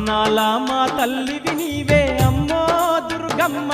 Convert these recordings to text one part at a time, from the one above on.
రతనాల మా తల్లివి నీవే అమ్మో దుర్గమ్మ.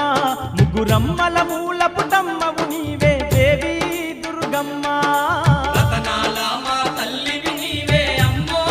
ముగ్గురమ్మల మూల పుటమ్మవు నీవే దేవి దుర్గమ్మ. రతనాల మా తల్లివి నీవే అమ్మో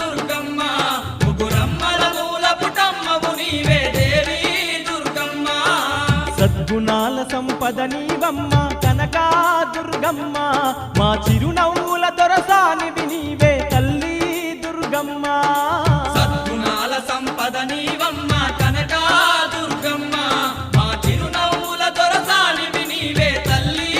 దుర్గమ్మ. ముగురమ్మల మూల పుటమ్మవు నీవే దేవి దుర్గమ్మ. సద్గుణాల సంపద నీవమ్మ కనకా దుర్గమ్మ. మా చిరునవ్వుల సంపద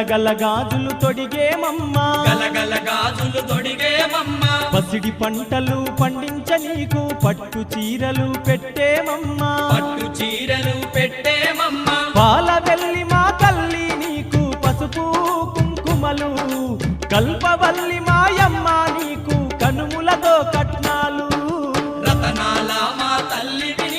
గలగల గాజులు తొడిగేమమ్మా గలగల గాజులు తొడిగేమమ్మ పసిడి పంటలు పండించ నీకు పట్టు చీరలు పెట్టేమమ్మా పట్టు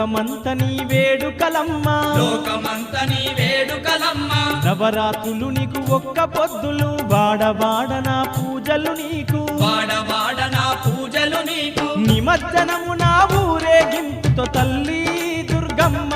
లోకమంత నీ వేడుకలమ్మ. లోకమంత నీ వేడుకలమ్మ. నవరాత్రులు నీకు ఒక్క పొద్దులు వాడవాడన పూజలు నీకు. వాడవాడ నా పూజలు నీకు. నిమజ్జనము నా ఊరేగింపుతో తల్లి దుర్గమ్మ.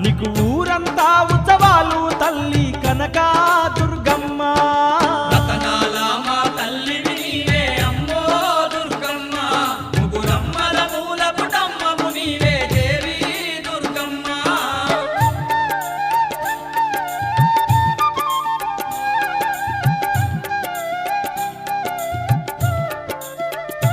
నీకు ఊరంతా ఉత్సవాలు తల్లి కనకా.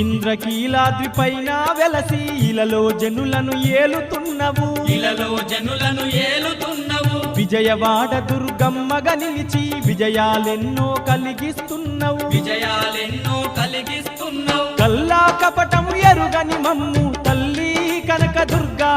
ఇంద్రకీలాద్రి పైన వెలసి ఇలలో జనులను ఏలుతున్నవు. ఇలలో జనులను ఏలుతున్నవు. విజయవాడ దుర్గమ్మగా నిలిచి విజయాలెన్నో కలిగిస్తున్నవు. విజయాలెన్నో కలిగిస్తున్నావు. కల్లా కపటము ఎరుగని మమ్ము తల్లి కనక దుర్గా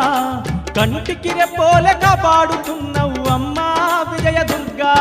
కంటికి రెప్పోలే కాపాడుతున్నవు అమ్మా విజయ దుర్గా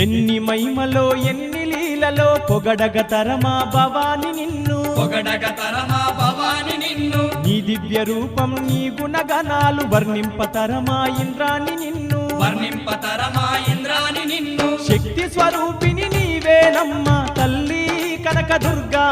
ఎన్ని మహిమలో ఎన్ని లీలలో పొగడగ తరమా భవాని నిన్ను. పొగడగ తరమా భవాని నిన్ను. నీ దివ్య రూపం నీ గుణగణాలు వర్ణింపతరమా ఇంద్రాని నిన్ను. వర్ణింపతరమా ఇంద్రాని నిన్ను. శక్తి స్వరూపిణి నీవేనమ్మ తల్లి కనక దుర్గా.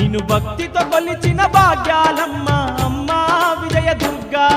నిన్ను భక్తితో కొలిచిన భాగ్యాలమ్మ అమ్మా విజయ దుర్గా.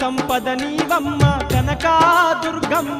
సంపద నీవమ్మ కనకా దుర్గమ్మ.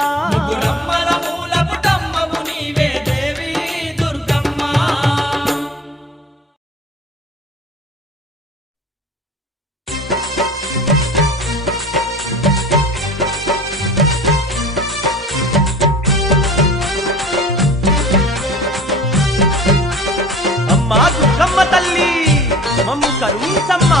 కరుణించమ్మా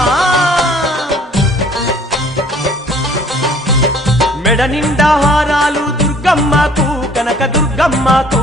మెడ నిండా హారాలు దుర్గమ్మకు కనక దుర్గమ్మకు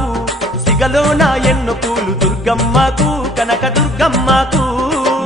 సిగలోన ఎన్నో పూలు దుర్గమ్మకు కనక దుర్గమ్మకు.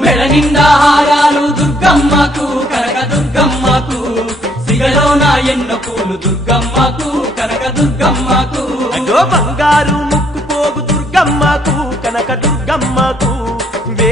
మెడ నిండా హారాలు దుర్గమ్మకు కనక దుర్గమ్మకు సిగలోన ఎన్నో పూలు దుర్గమ్మకు కనక దుర్గమ్మకు. బంగారు ముక్కు పోగు దుర్గమ్మకు కనక దుర్గమ్మకు.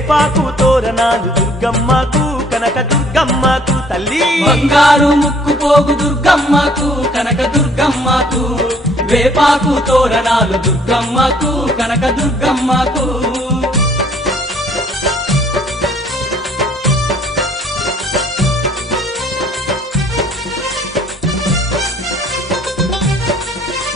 వేపాకు తోరణాలు దుర్గమ్మకు కనక దుర్గమ్మకు తల్లి. బంగారు ముక్కు పోగు దుర్గమ్మకు కనక దుర్గమ్మకు. వేపాకు తోరణాలు దుర్గమ్మకు కనక దుర్గమ్మకు.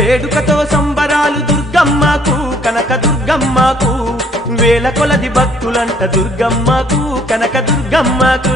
వేడుకతో సంబరాలు దుర్గమ్మకు కనక దుర్గమ్మకు వేల కొలది భక్తులంట దుర్గమ్మకు కనక దుర్గమ్మకు.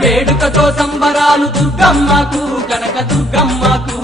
వేడుకతో సంబరాలు దుర్గమ్మకు కనక దుర్గమ్మకు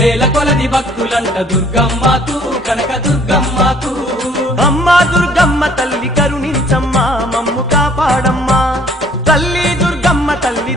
వేల కొలది భక్తులంట దుర్గమ్మకు కనక దుర్గమ్మకు. అమ్మా దుర్గమ్మ తల్లి కరుణించమ్మా మమ్ము కాపాడమ్మా. తల్లి దుర్గమ్మ తల్లి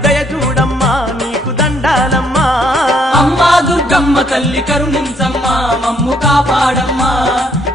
తల్లి కరుణించమ్మా మమ్ము కాపాడమ్మా.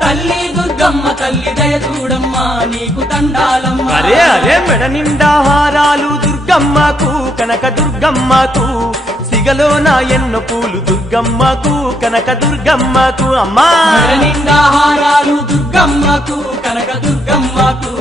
తల్లి దుర్గమ్మ తల్లి దయ చూడమ్మా నీకు తండాలమ్మా. అరే అరే మెడ నిండా హారాలు దుర్గమ్మకు కనక దుర్గమ్మకు. సిగలోన ఎన్నో పూలు దుర్గమ్మకు కనక దుర్గమ్మకు అమ్మా. మెడ నిండా హారాలు దుర్గమ్మకు కనక దుర్గమ్మకు.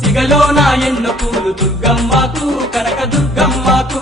సిగలోన ఎన్నో పూలు దుర్గమ్మకు కనక దుర్గమ్మకు.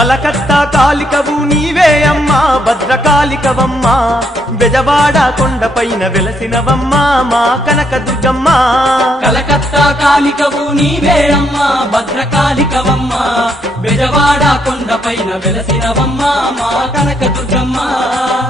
కలకత్తా కాలికవు నీవే అమ్మా భద్రకాళికవమ్మా. బెజవాడ కొండపైన వెలసినవమ్మా మా కనక దుర్గమ్మా కలకత్తా కాలికవు నీవే అమ్మా భద్రకాళికవమ్మా. బెజవాడ కొండపైన వెలసినవమ్మా మా కనక దుర్గమ్మ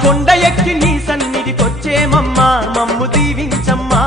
కొండ ఎక్కి నీ సన్నిధికొచ్చేమమ్మా మమ్ము దీవించమ్మా.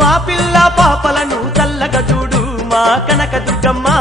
మా పిల్ల పాపలను చల్లగా చూడు మా కనక దుర్గమ్మా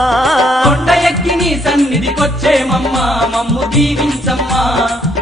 కొండ ఎక్కి నీ సన్నిధికొచ్చేమమ్మా మమ్ము దీవించమ్మా.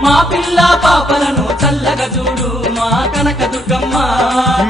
మా పిల్ల పాపలను చల్లగా చూడు మా కనక దుర్గమ్మ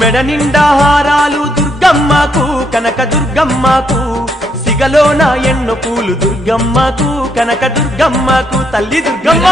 మెడ నిండా హారాలు దుర్గమ్మకు కనక దుర్గమ్మకు సిగలోన ఎన్నో పూలు దుర్గమ్మకు కనక దుర్గమ్మకు తల్లి దుర్గమ్మ.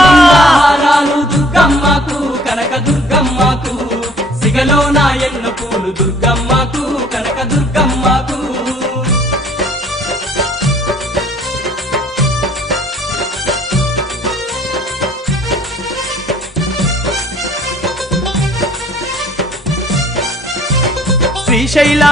హారాలు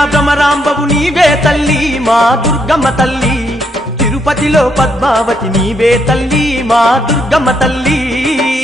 భ్రమరాంబవు నీవే తల్లి మా దుర్గమ్మ తల్లి. తిరుపతిలో పద్మావతి నీవే తల్లి మా దుర్గమ్మ తల్లి.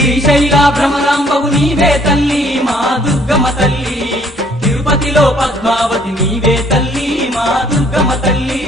శ్రీశైల భ్రమరాంబవు నీవే తల్లి మా దుర్గమ్మ తల్లి. తిరుపతిలో పద్మావతి నీవే తల్లి మా దుర్గమ్మ తల్లి.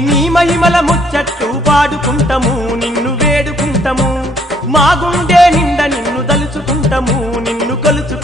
నీ మహిమల ముచ్చట్టు పాడుకుంటము నిన్ను వేడుకుంటము. మా గుండె నిండా నిన్ను దలుచుకుంటము నిన్ను కొలుచుకుంటము.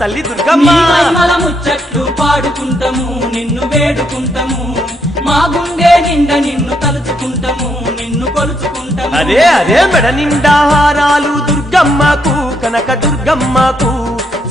తల్లి దుర్గమ్మ. నీ ముచ్చట్లు పాడుకుంటాము నిన్ను వేడుకుంటాము. మా గుండె నిండా నిన్ను తలుచుకుంటాము నిన్ను కొలుచుకుంటాము. అరే అరే మెడ నిండా హారాలు దుర్గమ్మకు కనక దుర్గమ్మకు.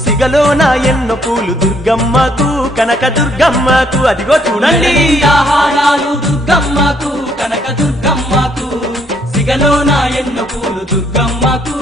సిగలోన ఎన్నో పూలు దుర్గమ్మకు కనక దుర్గమ్మకు. అదిగో చూడండి. హారాలు దుర్గమ్మకు కనక దుర్గమ్మకు. సిగలోన ఎన్నో పూలు దుర్గమ్మకు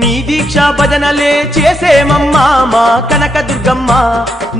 నీ దీక్ష భజనలే చేసేమమ్మా మా కనక దుర్గమ్మ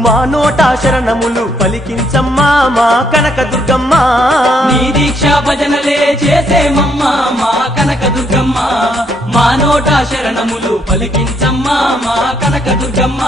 మా నోట శరణములు పలికించమ్మా మా కనక దుర్గమ్మ నీ దీక్ష భజనలే చేసేమమ్మా మా కనక దుర్గమ్మ మా నోట శరణములు పలికించమ్మా మా కనక దుర్గమ్మ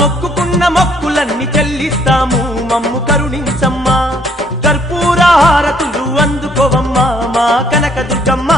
మొక్కుకున్న మొక్కులన్నీ చెల్లిస్తాము మమ్ము కరుణించమ్మా. కర్పూర హారతులు అందుకోవమ్మా. కనక దుర్గమ్మ.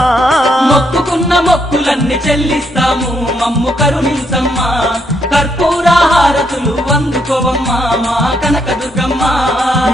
మొక్కుకున్న మొక్కులన్నీ చెల్లిస్తాము మమ్ము కరుణించమ్మా. కర్పూరాహారతులు అందుకోవమ్మా మా కనక దుర్గమ్మ.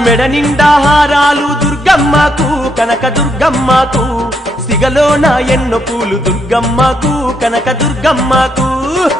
మెడ నిండా హారాలు దుర్గమ్మకు కనక దుర్గమ్మకు. సిగలోన ఎన్నో పూలు దుర్గమ్మకు కనక దుర్గమ్మకు.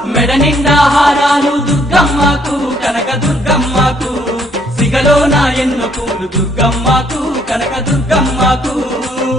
మెడ నిండా హారాలు దుర్గమ్మకు కనక దుర్గమ్మకు. సిగలో నా ఎన్న పూలు దుర్గమ్మకు కనక దుర్గమ్మకు.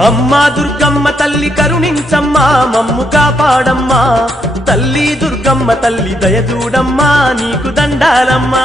అమ్మా దుర్గమ్మ తల్లి కరుణించమ్మా మమ్ము కాపాడమ్మా. తల్లి దుర్గమ్మ తల్లి దయదూడమ్మా నీకు దండాలమ్మా.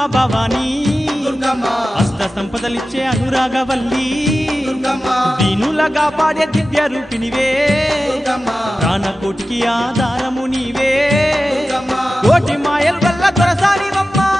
అమ్మ భవానీ. దుర్గమ్మ. అష్ట సంపదలిచ్చే అనురాగవల్లి. దుర్గమ్మ. దీనులగా పాడే దివ్య రూపినివే దుర్గమ్మ. ప్రాణకోటికి ఆధారము నీవే. దుర్గమ్మ. కోటి మాయల వల్ల దొరసానివమ్మా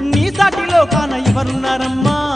నీ సాటిలో కాన ఎవరున్నారమ్మా?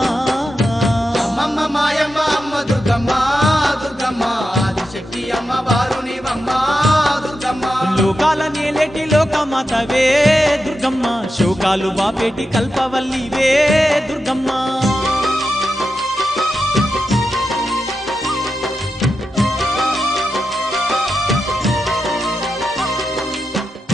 మాతవే దుర్గమ్మ. శోకాలు బాపేటి కల్పవల్లివే దుర్గమ్మ.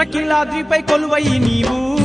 ఇంద్రకిలాద్రిపై కొలువై నీవు.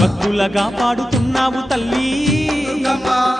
భక్తులగా పాడుతున్నావు తల్లి.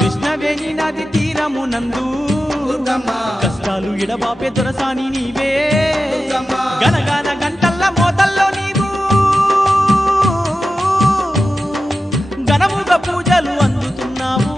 కృష్ణవేణి నది తీరము నందు. దుర్గమ్మ. కష్టాలు ఇడబాపే దొరసాని నీవే. గనగాన గంటల్ల మోతల్లో నీవు. ఘనముగా పూజలు అందుతున్నావు.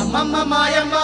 అమ్మమ్మ మాయమ్మ.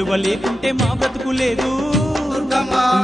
నీ లేకుంటే మా బ్రతుకు లేదు.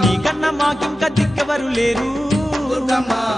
నీకన్నా మాకింకా దిక్కెవరు లేరు.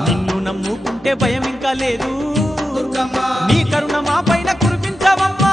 నిన్ను నమ్ముకుంటే భయం ఇంకా లేదు. నీ కరుణ మా పైన కురిపించవమ్మా.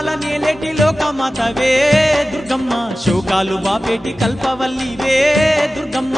లోకాల నేలేటి లోకమాతవే దుర్గమ్మ. శోకాలు బాపేటి కల్పవల్లివే దుర్గమ్మ.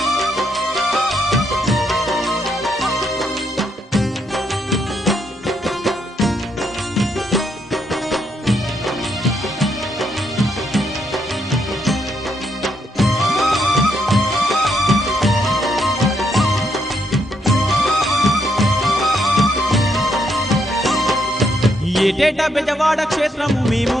ఏటేట బెజవాడ క్షేత్రం మేము.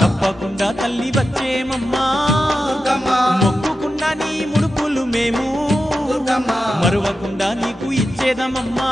తప్పకుండా తల్లి వచ్చేమమ్మా. మొక్కుకుండా నీ ముడుపులు మేము. మరువకుండా నీకు ఇచ్చేదమమ్మా.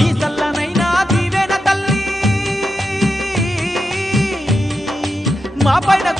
నీ చల్లనైనా దీవేన తల్లి. మా పైన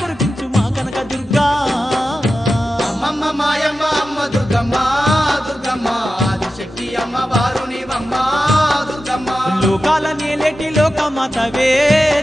కోటి లోకమాతవే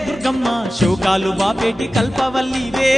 దుర్గమ్మ. శోకాలు బాపేటి కల్పవల్లివే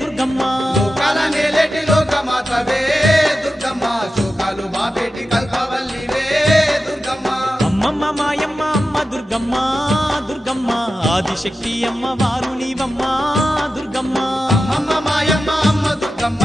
దుర్గమ్మ. శోకాల నేలేటి లోకమాతవే దుర్గమ్మ. శోకాలు బాపేటి కల్పవల్లివే దుర్గమ్మ. అమ్మమ్మ మాయమ్మ అమ్మ దుర్గమ్మ దుర్గమ్మ. ఆదిశక్తి అమ్మ దుర్గమ్మ. అమ్మమ్మ మాయమ్మ అమ్మ దుర్గమ్మ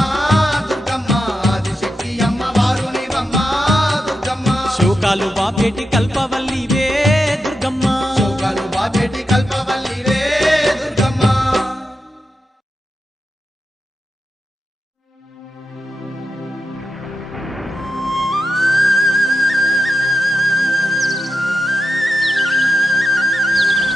దుర్గమ్మ. ఆదిశక్తి అమ్మ దుర్గమ్మ. శోకాలు బాపేటి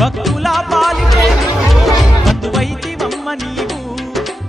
భక్తుల పాలిటే వద్దువైతివమ్మ నీవు.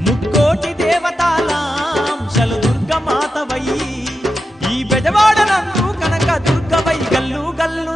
ముక్కోటి దేవతాలాం శలు దుర్గమాతవై ఈ బెజవాడనందు కనక దుర్గవై గల్లు గల్లు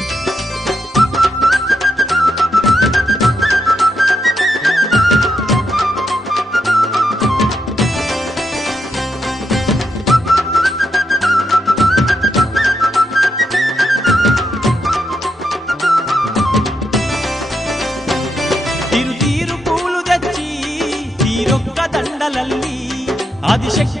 Hadi şeker.